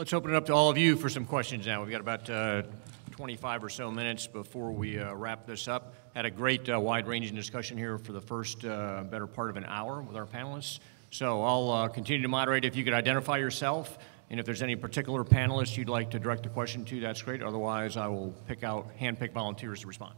Let's open it up to all of you for some questions now. We've got about uh, 25 or so minutes before we uh, wrap this up. Had a great uh, wide-ranging discussion here for the first uh, better part of an hour with our panelists. So I'll uh, continue to moderate. If you could identify yourself, and if there's any particular panelist you'd like to direct a question to, that's great. Otherwise, I will pick out, handpick volunteers to respond.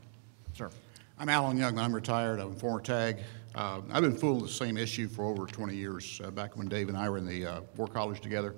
Sir. I'm Alan Young. I'm retired. I'm a former TAG. Uh, I've been fooling the same issue for over 20 years, back when Dave and I were in the War College together.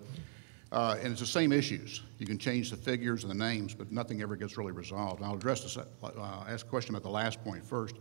Uh, and it's the same issues. You can change the figures and the names, but nothing ever gets really resolved. And I'll address this, uh, ask a question about the last point first.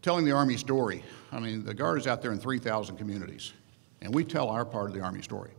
Telling the Army story. I mean, the Guard is out there in 3,000 communities, and we tell our part of the Army story.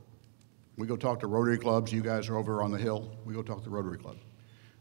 We go talk to Rotary clubs. You guys are over on the Hill. We go talk to the Rotary Club.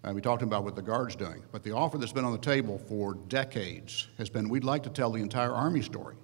Uh, we talked about what the Guard's doing. But the offer that's been on the table for decades has been we'd like to tell the entire Army story.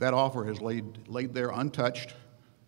That offer has laid, laid there untouched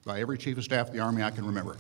by every chief of staff of the Army I can remember.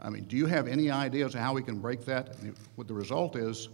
I mean, do you have any ideas as to how we can break that? I mean, what the result is,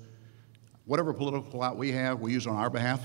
whatever political clout we have, we use on our behalf,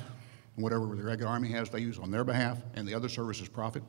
and whatever the regular Army has, they use on their behalf, and the other services profit.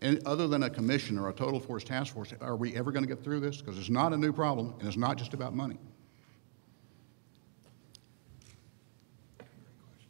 And other than a commission or a total force task force, are we ever going to get through this? Because it's not a new problem, and it's not just about money.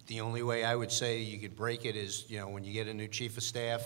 The only way I would say you could break it is, you know, when you get a new chief of staff,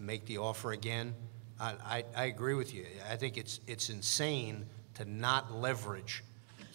make the offer again. I, I, I agree with you. I think it's, it's insane to not leverage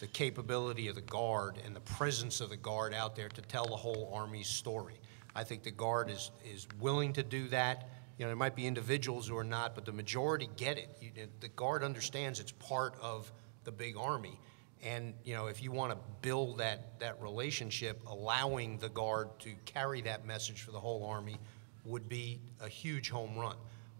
the capability of the Guard and the presence of the Guard out there to tell the whole Army's story. I think the Guard is, is willing to do that. You know, there might be individuals who are not, but the majority get it. You, the Guard understands it's part of the big Army. And, you know, if you want to build that, that relationship, allowing the Guard to carry that message for the whole Army would be a huge home run.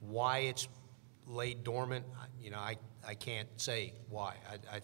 Why it's laid dormant, I- you know, I, I can't say why. I, I,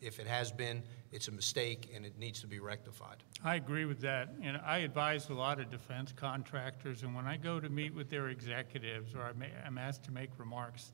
if it has been, it's a mistake and it needs to be rectified. I agree with that, and I advise a lot of defense contractors, and when I go to meet with their executives, or I'm, I'm asked to make remarks,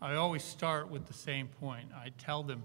I always start with the same point. I tell them,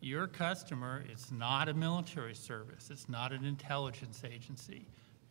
your customer, it's not a military service, it's not an intelligence agency.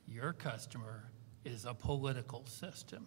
Your customer is a political system,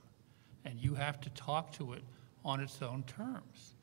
and you have to talk to it on its own terms.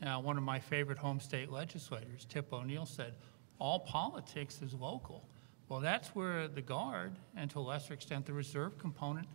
Now, one of my favorite home state legislators, Tip O'Neill, said, all politics is local. Well, that's where the Guard, and to a lesser extent the reserve component,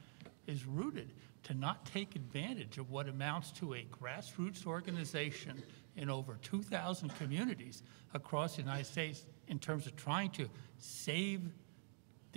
is rooted. To not take advantage of what amounts to a grassroots organization in over 2,000 communities across the United States in terms of trying to save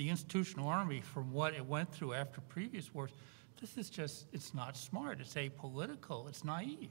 the institutional army from what it went through after previous wars, this is just, it's not smart. It's apolitical. It's naive.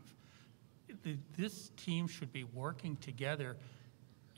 This team should be working together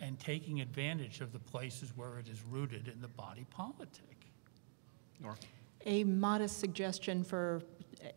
and taking advantage of the places where it is rooted in the body politic. Nora? A modest suggestion for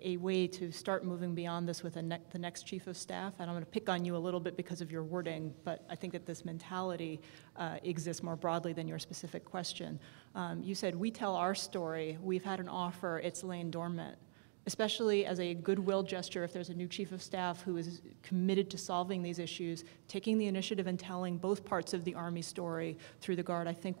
a way to start moving beyond this with ne- the next chief of staff, and I'm going to pick on you a little bit because of your wording, but I think that this mentality uh, exists more broadly than your specific question. Um, You said, "We tell our story, we've had an offer, it's laying dormant." Especially as a goodwill gesture, if there's a new chief of staff who is committed to solving these issues, taking the initiative and telling both parts of the Army story through the Guard, I think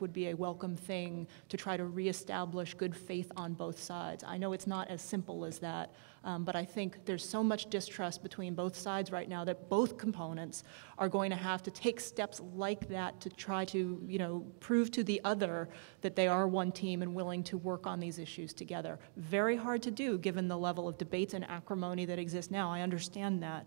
would be a welcome thing to try to reestablish good faith on both sides. I know it's not as simple as that, um, but I think there's so much distrust between both sides right now that both components are going to have to take steps like that to try to, you know, prove to the other that they are one team and willing to work on these issues together. Very hard to do, given the level of debates and acrimony that exists now. I understand that,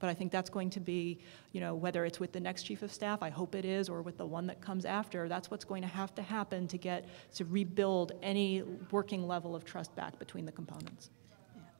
but I think that's going to be, you know, whether it's with the next chief of staff, I hope it is, or with the one that comes after, that's what's going to have to happen to get, to rebuild any working level of trust back between the components.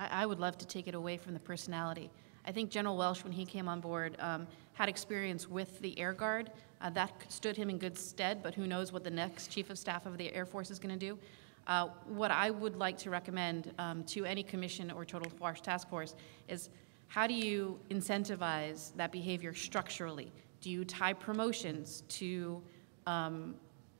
I, I would love to take it away from the personality. I think General Welsh, when he came on board, um, had experience with the Air Guard. Uh, that stood him in good stead, but who knows what the next Chief of Staff of the Air Force is going to do. Uh, what I would like to recommend um, to any commission or total force task force is how do you incentivize that behavior structurally? Do you tie promotions to um,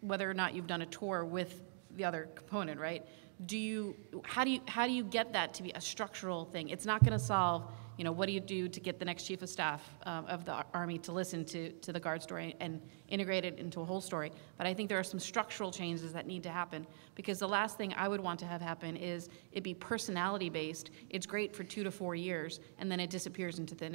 whether or not you've done a tour with the other component, right? Do you, how do you, how do you get that to be a structural thing? It's not going to solve, You know, what do you do to get the next chief of staff um, of the Army to listen to, to the Guard story and integrate it into a whole story? But I think there are some structural changes that need to happen, because the last thing I would want to have happen is it be personality-based. It's great for two to four years, and then it disappears into thin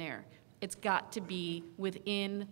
air. It's got to be within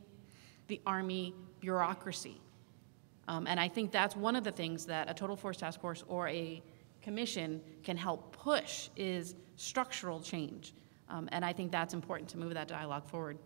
the Army bureaucracy. Um, and I think that's one of the things that a total force task force or a commission can help push is structural change. Um, and I think that's important to move that dialogue forward.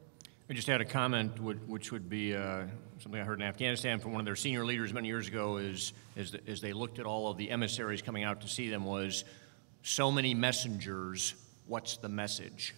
I just had a comment, which would be uh, something I heard in Afghanistan from one of their senior leaders many years ago, is, is that- as they looked at all of the emissaries coming out to see them, was so many messengers, what's the message?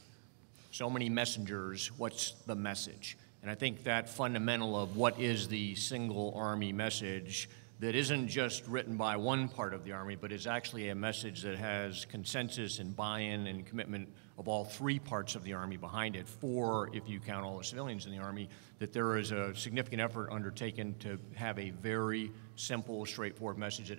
So many messengers, what's the message? And I think that fundamental of what is the single Army message that isn't just written by one part of the Army, but is actually a message that has consensus and buy-in and commitment of all three parts of the Army behind it, four if you count all the civilians in the Army, that there is a significant effort undertaken to have a very simple, straightforward message that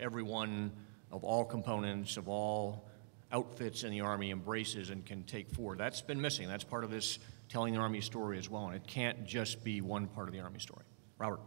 everyone of all components, of all outfits in the Army embraces and can take forward. That's been missing. That's part of this telling the Army story as well, and it can't just be one part of the Army story. Robert?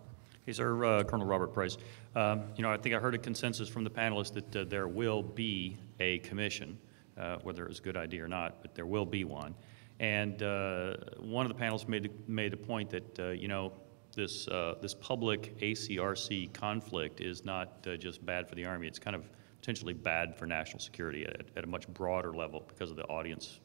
Hey, sir, uh, Colonel Robert Price. Um, You know, I think I heard a consensus from the panelists that uh, there will be a commission, uh, whether it's a good idea or not, but there will be one. And uh, one of the panelists made, made a point that, uh, you know, this, uh, this public ACRC conflict is not just bad for the Army, it's kind of potentially bad for national security at, at a much broader level because of the audience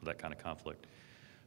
for that kind of conflict.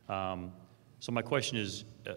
Um, So my question is, uh,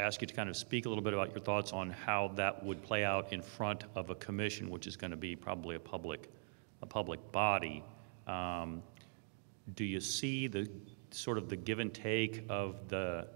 ask you to kind of speak a little bit about your thoughts on how that would play out in front of a commission, which is going to be probably a public, a public body. Um, Do you see the, sort of the give and take of the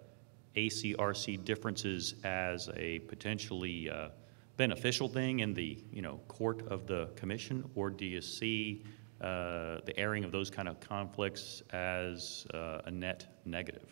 ACRC differences as a potentially uh, beneficial thing in the, you know, court of the commission? Or do you see uh, the airing of those kind of conflicts as uh, a net negative?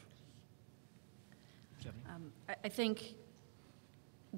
Um, I, I think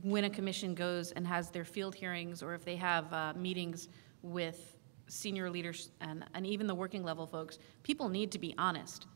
when a commission goes and has their field hearings, or if they have uh, meetings with senior leaders and, and even the working level folks, people need to be honest.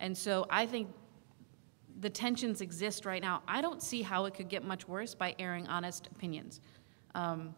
And so I think the tensions exist right now. I don't see how it could get much worse by airing honest opinions. Um,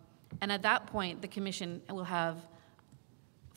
and at that point, the commission will have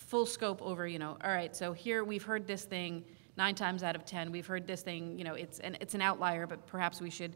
full scope over, you know, all right, so here we've heard this thing nine times out of 10. We've heard this thing, you know, it's an, it's an outlier, but perhaps we should,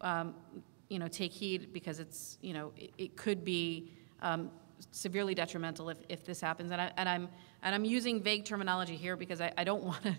um, you know, take heed because it's, you know, it, it could be um, severely detrimental if, if this happens. And, I, and, I'm, and I'm using vague terminology here because I, I don't want to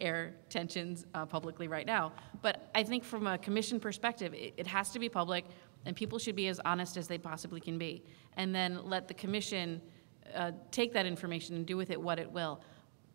air tensions uh, publicly right now. But I think from a commission perspective, it, it has to be public and people should be as honest as they possibly can be. And then let the commission uh, take that information and do with it what it will.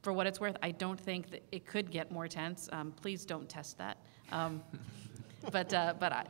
For what it's worth, I don't think that it could get more tense. Um, please don't test that. Um, but uh, but I,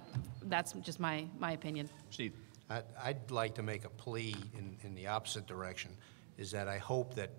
that's just my, my opinion. Steve? I'd, I'd like to make a plea in, in the opposite direction, is that I hope that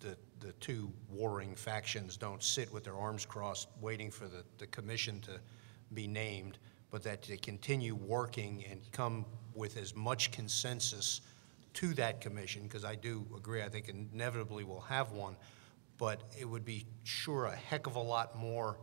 the, the two warring factions don't sit with their arms crossed, waiting for the, the commission to be named, but that they continue working and come with as much consensus to that commission, because I do agree, I think inevitably we'll have one, but it would be sure a heck of a lot more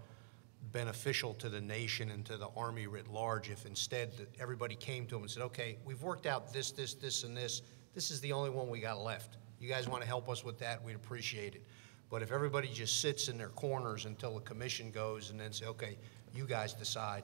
beneficial to the nation and to the Army writ large if instead everybody came to them and said, okay, we've worked out this, this, this, and this. This is the only one we got left. You guys want to help us with that, we'd appreciate it. But if everybody just sits in their corners until the commission goes and then say, okay, you guys decide,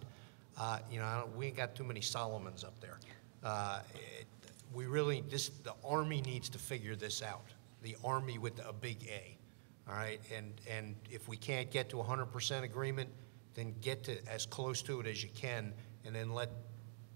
uh, you know, we ain't got too many Solomons up there. Uh, it- We really, this, the Army needs to figure this out. The Army with a big A, all right? And, and if we can't get to hundred percent agreement, then get to as close to it as you can, and then let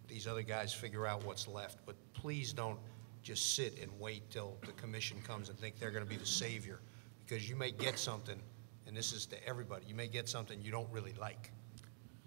these other guys figure out what's left. But please don't just sit and wait till the commission comes and think they're gonna be the savior, because you may get something, and this is to everybody, you may get something you don't really like.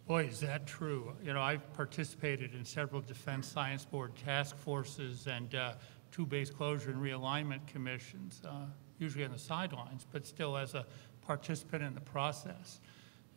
Boy, is that true. You know, I've participated in several Defense Science Board task forces and uh, two base closure and realignment commissions, uh, usually on the sidelines, but still as a participant in the process.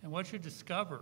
And what you discover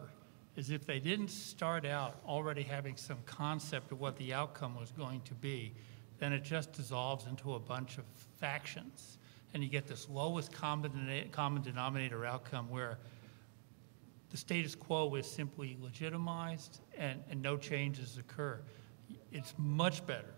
is if they didn't start out already having some concept of what the outcome was going to be, then it just dissolves into a bunch of factions. and you get this lowest common denominator outcome where the status quo is simply legitimized and, and no changes occur. It's much better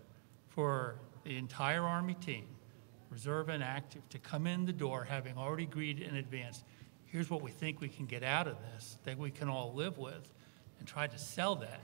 for the entire Army team, reserve and active, to come in the door having already agreed in advance, here's what we think we can get out of this, that we can all live with, and try to sell that,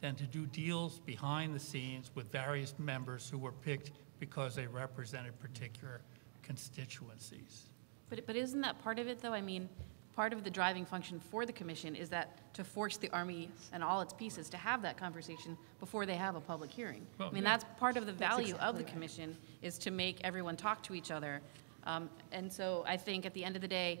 than to do deals behind the scenes with various members who were picked because they represented particular constituencies. But, but isn't that part of it, though? I mean, part of the driving function for the commission is that to force the Army and all its pieces to have that conversation before they have a public hearing. I mean, yeah. that's part of the That's value of exactly the right. commission, is to make everyone talk to each other. Um, And so I think at the end of the day,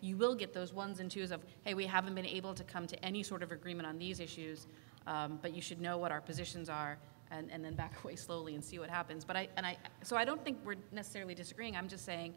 you will get those ones and twos of, hey, we haven't been able to come to any sort of agreement on these issues, um, but you should know what our positions are, and, and then back away slowly and see what happens. But I, and I, so I don't think we're necessarily disagreeing, I'm just saying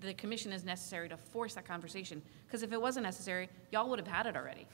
the commission is necessary to force that conversation, because if it wasn't necessary, y'all would have had it already.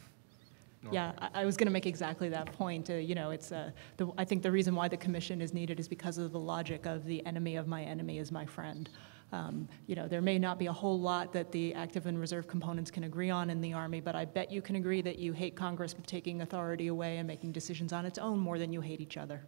Yeah, I, I was going to make exactly that point. Uh, You know, it's, uh, the, I think the reason why the commission is needed is because of the logic of the enemy of my enemy is my friend. Um, You know, there may not be a whole lot that the active and reserve components can agree on in the Army, but I bet you can agree that you hate Congress for taking authority away and making decisions on its own more than you hate each other.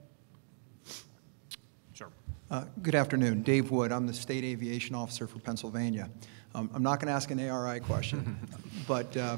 Uh, Good afternoon. Dave Wood. I'm the State Aviation Officer for Pennsylvania. Um, I'm not going to ask an ARI question, but, uh,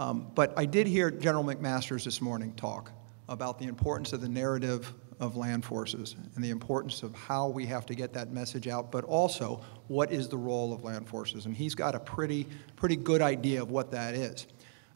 um, but I did hear General McMaster's this morning talk about the importance of the narrative of land forces and the importance of how we have to get that message out, but also what is the role of land forces. And he's got a pretty, pretty good idea of what that is.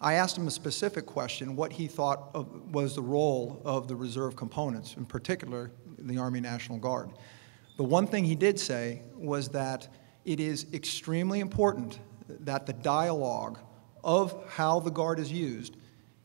I asked him a specific question, what he thought of, was the role of the reserve components, in particular the Army National Guard. The one thing he did say was that it is extremely important that the dialogue of how the Guard is used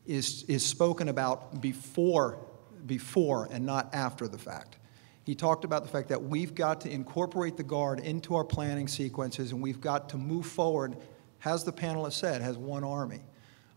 is, is spoken about before, before and not after the fact. He talked about the fact that we've got to incorporate the Guard into our planning sequences and we've got to move forward, as the panelists said, as one Army.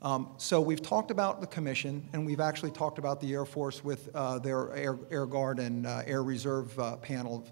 Um, So we've talked about the commission, and we've actually talked about the Air Force with uh, their Air Air Guard and uh, Air Reserve uh, panel.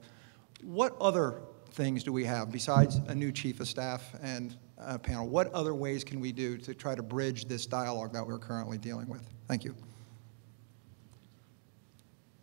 What other things do we have besides a new chief of staff and a panel? What other ways can we do to try to bridge this dialogue that we're currently dealing with? Thank you.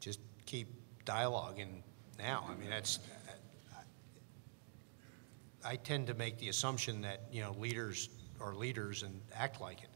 Just keep dialoguing now. I mean, that's, I tend to make the assumption that, you know, leaders are leaders and act like it.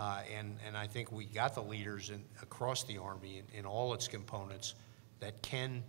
Uh, and, and I think we got the leaders in, across the Army in, in all its components that can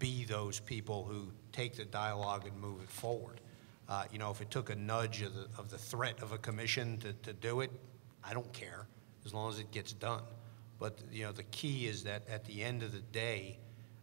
be those people who take the dialogue and move it forward. Uh, you know, if it took a nudge of the, of the threat of a commission to, to do it, I don't care, as long as it gets done. But, you know, the key is that at the end of the day,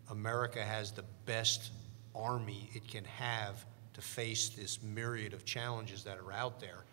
America has the best army it can have to face this myriad of challenges that are out there,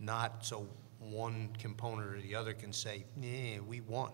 not so one component or the other can say, yeah, we won.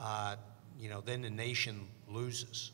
Uh, you know, then the nation loses.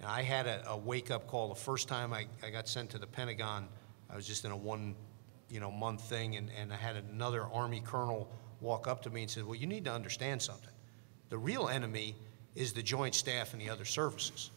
And I had a, a wake-up call the first time I, I got sent to the Pentagon. I was just in a one, you know, month thing, and, and I had another Army colonel walk up to me and said, well, you need to understand something. The real enemy is the Joint Staff and the other services.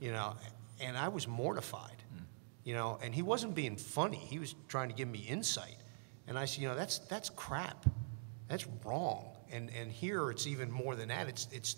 You know, and I was mortified, you know, and he wasn't being funny. He was trying to give me insight. And I said, you know, that's, that's crap. That's wrong. And, and here it's even more than that. It's, it's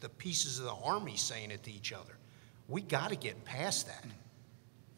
the pieces of the army saying it to each other. We got to get past that. Mm.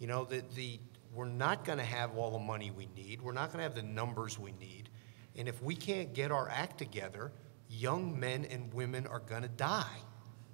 You know, the, the, we're not going to have all the money we need. We're not going to have the numbers we need. And if we can't get our act together, young men and women are going to die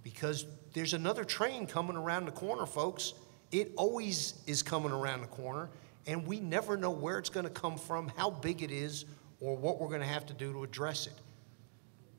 because there's another train coming around the corner, folks. It always is coming around the corner, and we never know where it's going to come from, how big it is, or what we're going to have to do to address it.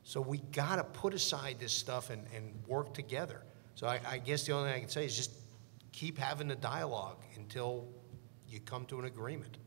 So we got to put aside this stuff and, and work together. So I, I guess the only thing I can say is just keep having the dialogue until you come to an agreement.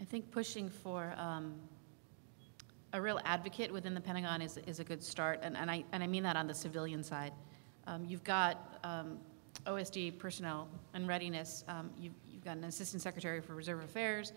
I think pushing for um, a real advocate within the Pentagon is, is a good start, and, and I, and I mean that on the civilian side. Um, You've got um, OSD personnel and readiness, um, you've, you've got an Assistant Secretary for Reserve Affairs,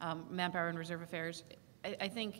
um, Manpower and Reserve Affairs. I, I think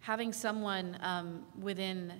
having someone um, within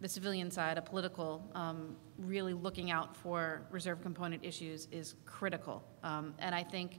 the civilian side, a political, um, really looking out for reserve component issues is critical. Um, And I think,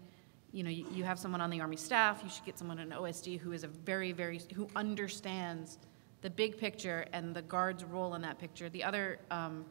you know, you you have someone on the Army staff, you should get someone in OSD who is a very, very, who understands the big picture and the Guard's role in that picture. The other um,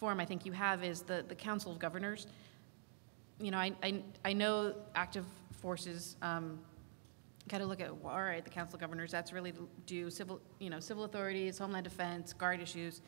form I think you have is the, the Council of Governors. You know, I, I, I know active forces, um, kind of look at, well, all right, the council of governors, that's really do civil, you know, civil authorities, homeland defense, guard issues,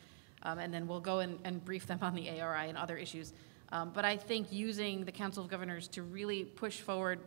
um, and then we'll go and, and brief them on the ARI and other issues. Um, but I think using the council of governors to really push forward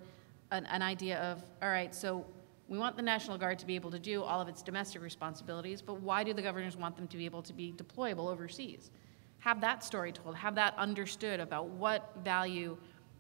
an, an idea of, all right, so we want the National Guard to be able to do all of its domestic responsibilities, but why do the governors want them to be able to be deployable overseas? Have that story told, have that understood about what value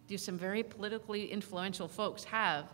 do some very politically influential folks have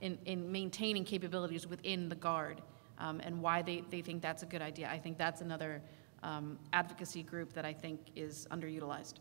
in, in maintaining capabilities within the Guard, um, and why they, they think that's a good idea. I think that's another um, advocacy group that I think is underutilized.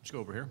Let's go over here.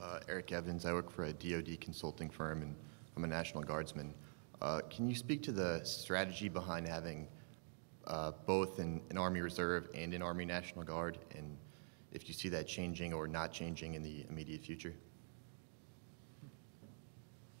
Uh, Eric Evans. I work for a DoD consulting firm, and I'm a National Guardsman. Uh, can you speak to the strategy behind having uh, both an, an Army Reserve and an Army National Guard, and if you see that changing or not changing in the immediate future?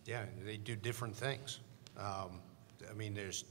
Yeah, they do different things. Um, I mean, there's,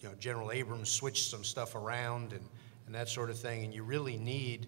you know, General Abrams switched some stuff around and, and that sort of thing, and you really need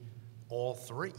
all three.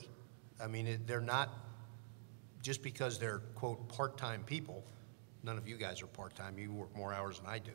I mean, it- they're not, just because they're, quote, part-time people, none of you guys are part-time, you work more hours than I do.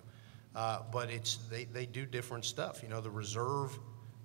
Uh, But it's, they, they do different stuff. You know, the reserve,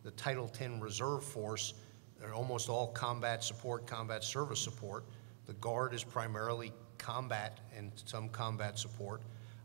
the Title X Reserve Force, they're almost all combat support, combat service support. The Guard is primarily combat and some combat support.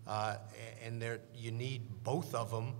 Uh, And there, you need both of them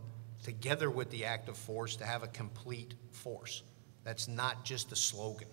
together with the active force to have a complete force. That's not just a slogan,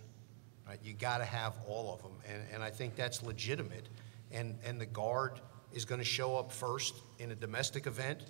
right? You got to have all of them, and, and I think that's legitimate. And, and the Guard is going to show up first in a domestic event.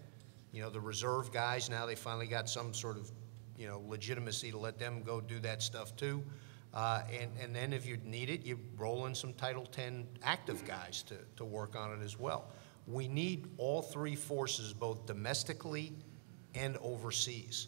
You know, the reserve guys, now they finally got some sort of, you know, legitimacy to let them go do that stuff too. Uh, and, and then if you need it, you roll in some Title X active guys to, to work on it as well. We need all three forces, both domestically and overseas.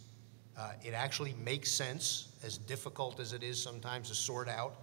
Uh, It actually makes sense, as difficult as it is sometimes to sort out.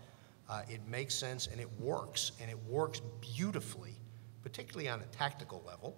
Uh, It makes sense and it works, and it works beautifully, particularly on a tactical level,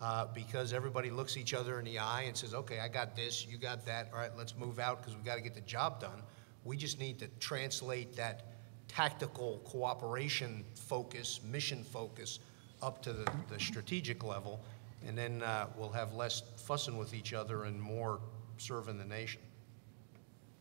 uh, because everybody looks each other in the eye and says, okay, I got this, you got that, all right, let's move out because we got to get the job done. We just need to translate that tactical cooperation focus, mission focus, up to the, the strategic level, and then uh, we'll have less fussing with each other and more serving the nation.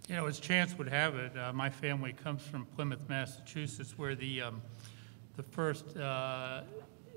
You know, as chance would have it, uh, my family comes from Plymouth, Massachusetts, where the, um, the first uh,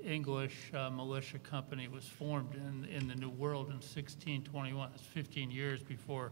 English uh, militia company was formed in, in the New World in 1621. It's 15 years before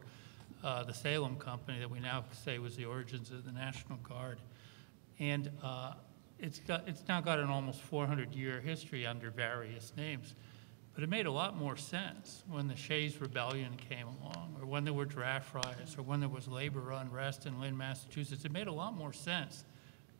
uh, the Salem Company that we now say was the origins of the National Guard. And uh, it's got, it's now got an almost 400-year history under various names. But it made a lot more sense when the Shays Rebellion came along, or when there were draft riots, or when there was labor unrest in Lynn, Massachusetts. It made a lot more sense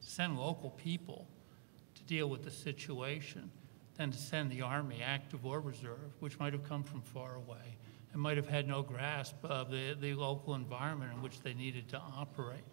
to send local people deal with the situation than to send the Army, active or reserve, which might have come from far away and might have had no grasp of the, the local environment in which they needed to operate.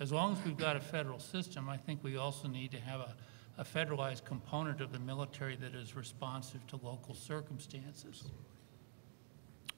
As long as we've got a federal system, I think we also need to have a, a federalized component of the military that is responsive to local circumstances.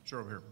Sure, over here.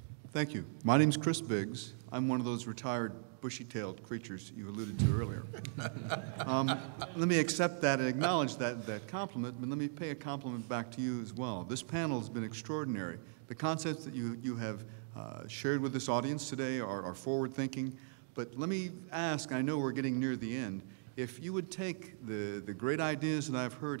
Thank you. My name's Chris Biggs. I'm one of those retired bushy-tailed creatures you alluded to earlier. Um, Let me accept that and acknowledge that, that compliment, but let me pay a compliment back to you as well. This panel has been extraordinary. The concepts that you, you have uh, shared with this audience today are, are forward-thinking, but let me ask, I know we're getting near the end, if you would take the, the great ideas that I've heard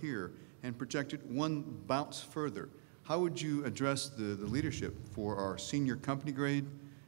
here and project it one bounce further, how would you address the, the leadership for our senior company grade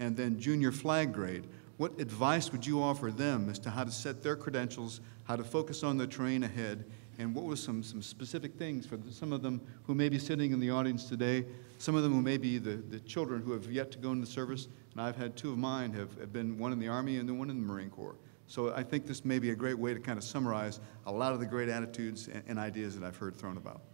and then junior flag grade? What advice would you offer them as to how to set their credentials, how to focus on the terrain ahead, and what were some, some specific things for some of them who may be sitting in the audience today, some of them who may be the, the children who have yet to go into service, and I've had two of mine have, have been one in the Army and then one in the Marine Corps. So I think this may be a great way to kind of summarize a lot of the great attitudes and, and ideas that I've heard thrown about.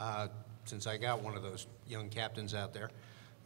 Uh, Since I got one of those young captains out there,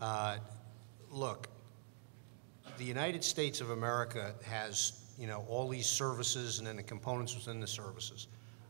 Uh, Look, the United States of America has, you know, all these services and then the components within the services.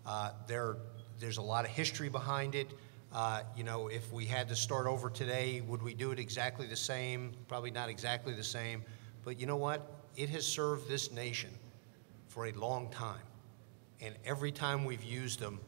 Uh, There, there's a lot of history behind it. Uh, You know, if we had to start over today, would we do it exactly the same? Probably not exactly the same. But you know what? It has served this nation for a long time. And every time we've used them,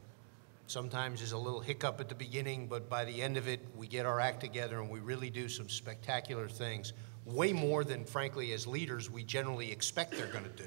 sometimes there's a little hiccup at the beginning, but by the end of it, we get our act together and we really do some spectacular things, way more than frankly, as leaders, we generally expect they're gonna do.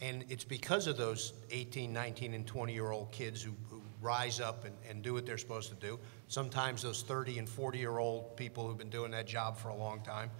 And it's because of those 18, 19, and 20-year-old kids who, who rise up and, and do what they're supposed to do. Sometimes those 30 and 40-year-old people who've been doing that job for a long time.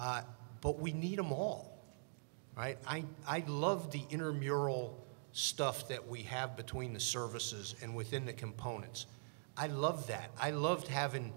Uh, but we need them all right? I, I love the intramural stuff that we have between the services and within the components. I love that. I loved having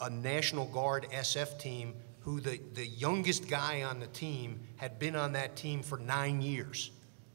a National Guard SF team who the, the youngest guy on the team had been on that team for nine years.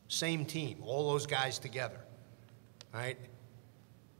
Same team, all those guys together, right?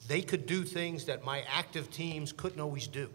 They could do things that my active teams couldn't always do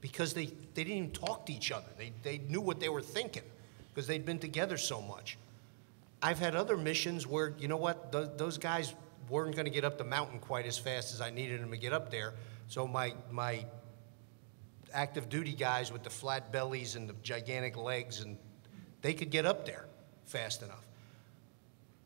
because they, they didn't even talk to each other. They, they knew what they were thinking because they'd been together so much. I've had other missions where, you know what, th- those guys weren't going to get up the mountain quite as fast as I needed them to get up there. So my, my active duty guys with the flat bellies and the gigantic legs, and they could get up there fast enough.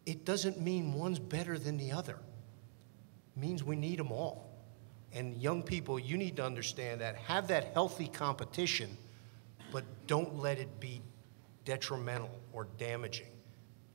It doesn't mean one's better than the other. It means we need them all. And young people, you need to understand that. Have that healthy competition, but don't let it be detrimental or damaging.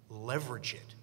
Leverage it.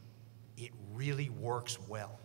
It really works well.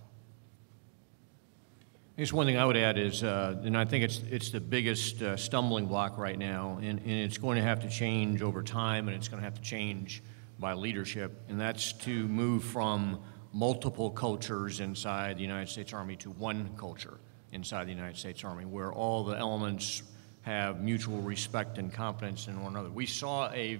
I guess one thing I would add is, uh, and I think it's, it's the biggest uh, stumbling block right now, and, and it's going to have to change over time, and it's going to have to change by leadership, and that's to move from multiple cultures inside the United States Army to one culture inside the United States Army, where all the elements have mutual respect and confidence in one another. We saw a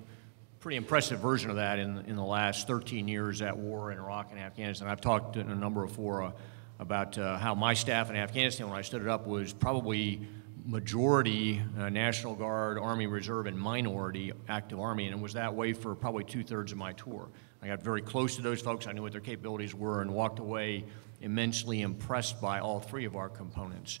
pretty impressive version of that in, in the last 13 years at war in Iraq and Afghanistan. I've talked in a number of fora about uh, how my staff in Afghanistan, when I stood it up, was probably majority uh, National Guard, Army Reserve, and minority active Army, and it was that way for probably two-thirds of my tour. I got very close to those folks. I knew what their capabilities were and walked away immensely impressed by all three of our components.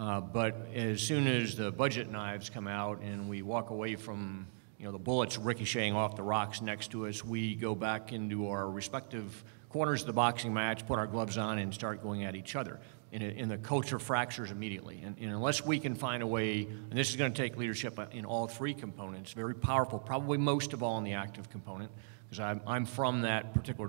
Uh, but as soon as the budget knives come out and we walk away from you know, the bullets ricocheting off the rocks next to us, we go back into our respective corners of the boxing match, put our gloves on, and start going at each other. And, and the culture fractures immediately. And, and unless we can find a way, and this is going to take leadership in all three components, very powerful, probably most of all in the active component, because I'm, I'm from that particular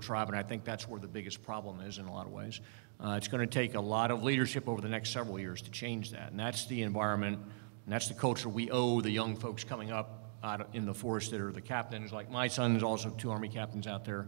tribe, and I think that's where the biggest problem is in a lot of ways. Uh, it's going to take a lot of leadership over the next several years to change that. And that's the environment, and that's the culture we owe the young folks coming up out in the force that are the captains, like my son is also two Army captains out there,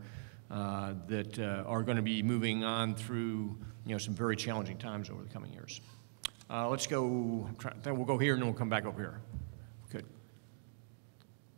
uh, that uh, are going to be moving on through you know, some very challenging times over the coming years. Uh, let's go, then we'll go here and then we'll come back over here. Good.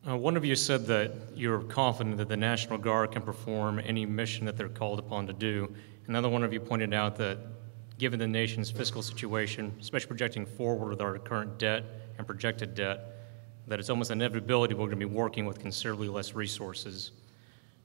Uh, one of you said that you're confident that the National Guard can perform any mission that they're called upon to do. Another one of you pointed out that given the nation's fiscal situation, especially projecting forward with our current debt and projected debt, that it's almost inevitability we're going to be working with considerably less resources.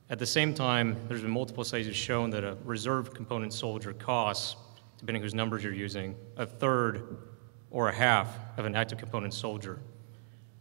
At the same time, there's been multiple studies shown that a reserve component soldier costs, depending whose numbers you're using, a third or a half of an active component soldier.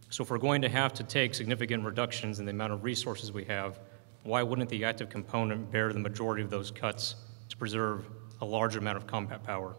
So if we're going to have to take significant reductions in the amount of resources we have, why wouldn't the active component bear the majority of those cuts to preserve a larger amount of combat power?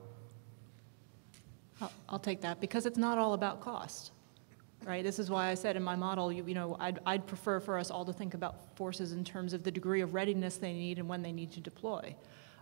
I'll take that, because it's not all about cost, right? This is why I said in my model, you you know, I'd I'd prefer for us all to think about forces in terms of the degree of readiness they need and when they need to deploy.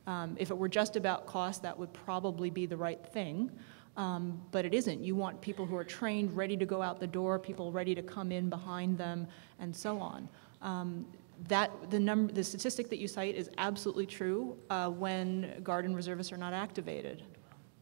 Um, If it were just about cost, that would probably be the right thing, um, but it isn't. You want people who are trained, ready to go out the door, people ready to come in behind them, and so on. Um, That, the number, the statistic that you cite is absolutely true uh, when Guard and Reservists are not activated.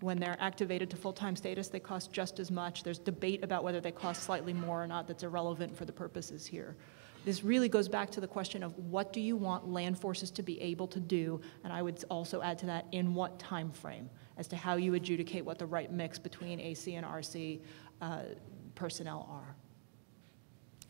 When they're activated to full-time status, they cost just as much. There's debate about whether they cost slightly more or not that's irrelevant for the purposes here. This really goes back to the question of what do you want land forces to be able to do? And I would also add to that, in what time frame, as to how you adjudicate what the right mix between AC and RC uh, personnel are.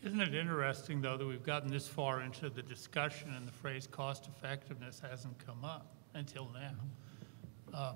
Isn't it interesting, though, that we've gotten this far into the discussion and the phrase cost effectiveness hasn't come up until now? Um,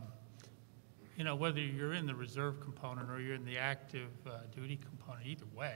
You know, whether you're in the reserve component or you're in the active uh, duty component, either way,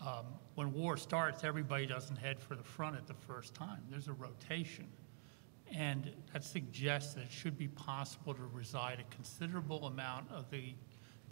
um, when war starts, everybody doesn't head for the front at the first time. There's a rotation. And that suggests that it should be possible to reside a considerable amount of the,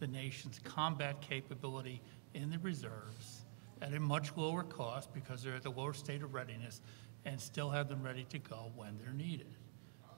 the nation's combat capability in the reserves at a much lower cost because they're at the lower state of readiness and still have them ready to go when they're needed.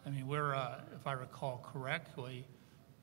I mean, we're, uh, if I recall correctly,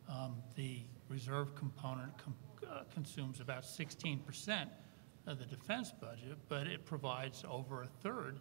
um, the reserve component com- uh, consumes about 16% of the defense budget, but it provides over a third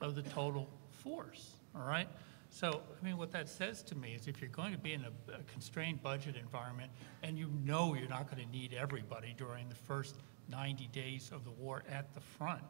of the total force, all right? So, I mean, what that says to me is if you're going to be in a a constrained budget environment and you know you're not going to need everybody during the first 90 days of the war at the front,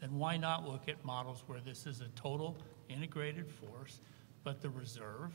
then why not look at models where this is a total integrated force, but the reserve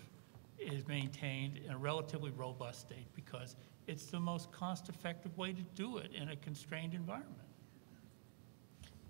is maintained in a relatively robust state because it's the most cost-effective way to do it in a constrained environment.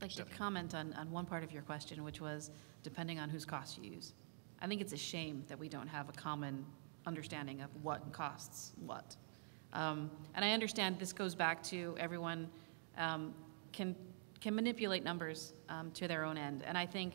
I'd like to comment on, on one part of your question, which was depending on whose costs you use. I think it's a shame that we don't have a common understanding of what costs what. Um, and I understand this goes back to everyone um, can, can manipulate numbers um, to their own end. And I think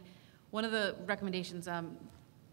one of the recommendations um,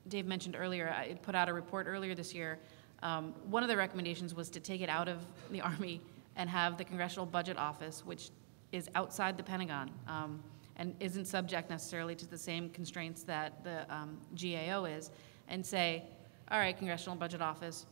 Dave mentioned earlier, I put out a report earlier this year. Um, one of the recommendations was to take it out of the Army and have the Congressional Budget Office, which is outside the Pentagon um, and isn't subject necessarily to the same constraints that the um, GAO is, and say, all right, Congressional Budget Office,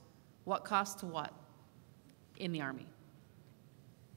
what costs to what in the Army?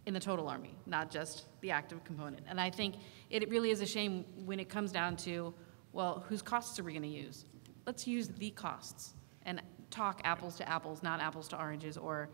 In the total Army, not just the active component. And I think it really is a shame when it comes down to, well, whose costs are we going to use? Let's use the costs and talk apples to apples, not apples to oranges, or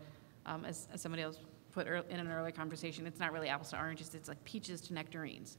um, as, as somebody else put in an earlier conversation, it's not really apples to oranges, it's like peaches to nectarines.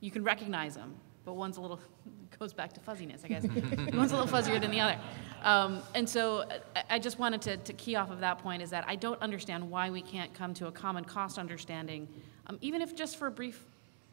You can recognize them, but one's a little, goes back to fuzziness, I guess. one's a little fuzzier than the other. Um, and so I, I just wanted to, to key off of that point is that I don't understand why we can't come to a common cost understanding, um, even if just for a brief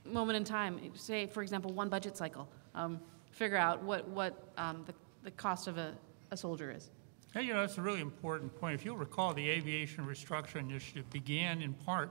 moment in time, say, for example, one budget cycle, um, figure out what, what um, the, the cost of a, a soldier is. Hey, you know, that's a really important point. If you'll recall, the Aviation Restructuring Initiative began in part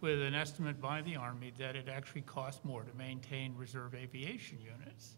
with an estimate by the Army that it actually cost more to maintain reserve aviation units.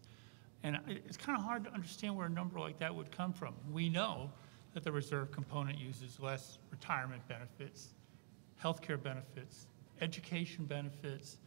And it's kind of hard to understand where a number like that would come from. We know that the reserve component uses less retirement benefits, healthcare benefits, education benefits,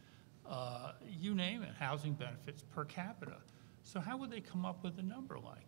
uh, you name it, housing benefits per capita. So how would they come up with a number like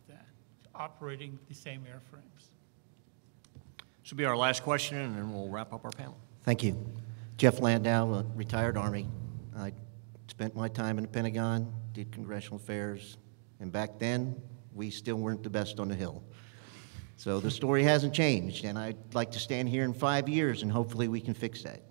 operating the same airframes? This will be our last question, and then we'll wrap up our panel. Thank you. Jeff Landau, a retired Army. I spent my time in the Pentagon, did congressional affairs, and back then, we still weren't the best on the Hill. So the story hasn't changed, and I'd like to stand here in five years, and hopefully we can fix that.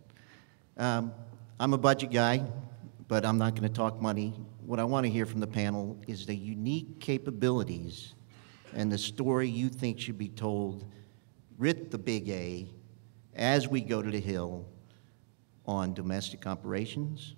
Um, I'm a budget guy, but I'm not going to talk money. What I want to hear from the panel is the unique capabilities and the story you think should be told with the big A as we go to the Hill on domestic operations,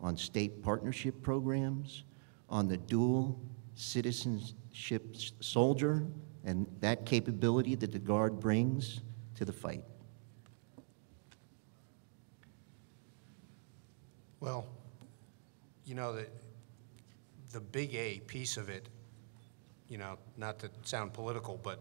on state partnership programs, on the dual citizenship soldier, and that capability that the Guard brings to the fight. Well, you know, the, the big A piece of it, you know, not to sound political, but,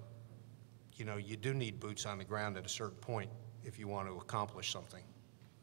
you know, you do need boots on the ground at a certain point if you want to accomplish something.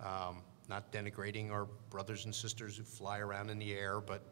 Um, Not denigrating our brothers and sisters who fly around in the air, but,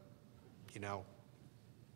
you know,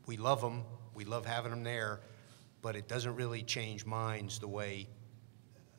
we love them, we love having them there, but it doesn't really change minds the way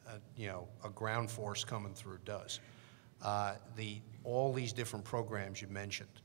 uh, you know, a ground force coming through does. Uh, The, all these different programs you mentioned,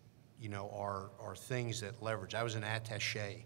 you know, are, are things that leverage. I was an attaché,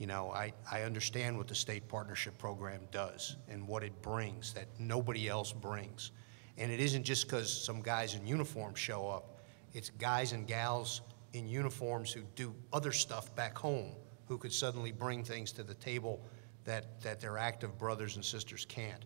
you know, I, I understand what the state partnership program does and what it brings that nobody else brings. And it isn't just because some guys in uniform show up, it's guys and gals in uniforms who do other stuff back home who could suddenly bring things to the table that, that their active brothers and sisters can't.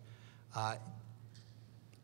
Uh,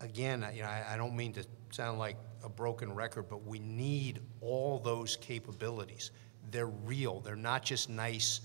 again, you know, I, I don't mean to sound like a broken record, but we need all those capabilities. They're real. They're not just nice,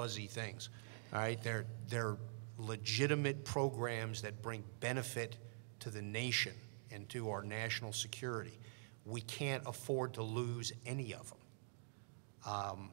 fuzzy things. All right? They're, they're legitimate programs that bring benefit to the nation and to our national security. We can't afford to lose any of them. Um,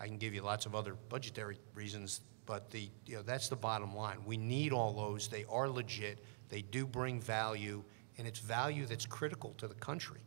I can give you lots of other budgetary reasons, but the, you know, that's the bottom line. We need all those. They are legit. They do bring value, and it's value that's critical to the country.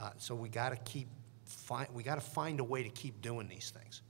Uh, so we got to keep find, we got to find a way to keep doing these things.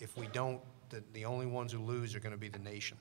If we don't, the, the only ones who lose are going to be the nation.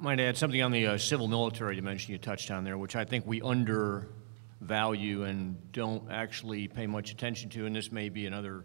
Might add something on the uh, civil-military dimension you touched on there, which I think we undervalue and don't actually pay much attention to, and this may be another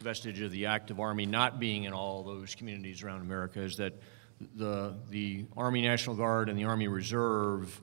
vestige of the active Army not being in all those communities around America, is that the, the Army National Guard and the Army Reserve,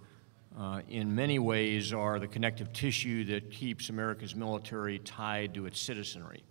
uh, in many ways, are the connective tissue that keeps America's military tied to its citizenry.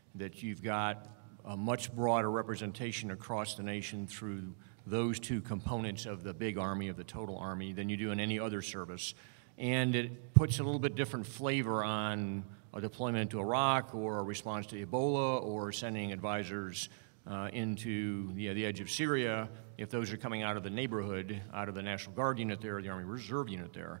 That you've got a much broader representation across the nation through those two components of the big army, of the total army, than you do in any other service. And it puts a little bit different flavor on a deployment to Iraq or a response to Ebola or sending advisors uh, into the, the edge of Syria if those are coming out of the neighborhood, out of the National Guard unit there, the Army Reserve unit there.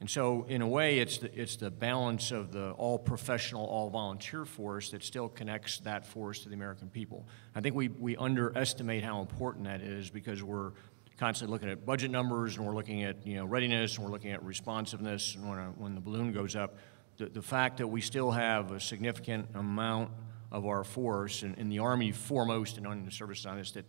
And so, in a way, it's the, it's the balance of the all professional, all volunteer force that still connects that force to the American people. I think we, we underestimate how important that is because we're constantly looking at budget numbers and we're looking at you know readiness and we're looking at responsiveness and when, a, when the balloon goes up. The, the fact that we still have a significant amount of our force, and, and the Army foremost and on the service on this, that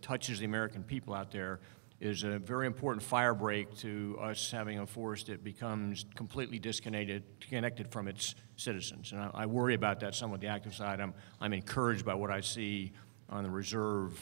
touches the American people out there is a very important fire break to us having a force that becomes completely disconnected connected from its citizens. And I, I worry about that some with the active side. I'm, I'm encouraged by what I see on the reserve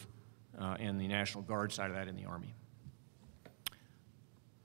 uh, and the National Guard side of that in the Army.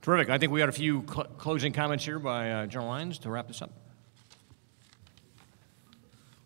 Terrific. I think we got a few cl- closing comments here by uh, General Lyons to wrap this up.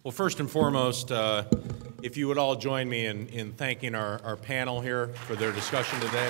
Well, first and foremost, uh, if you would all join me in, in thanking our, our panel here for their discussion today.